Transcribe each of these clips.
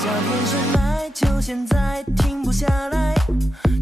叫天神来，就现在，停不下来。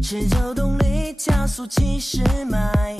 持久动力加速七十迈，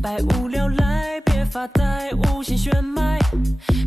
百无聊赖，别发呆，无限血脉，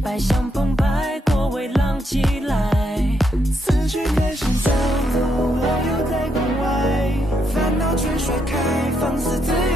百想澎湃，过威浪起来。思绪开始走动，遨游在国外，烦恼全甩开，放肆自由。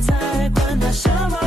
才管他什么。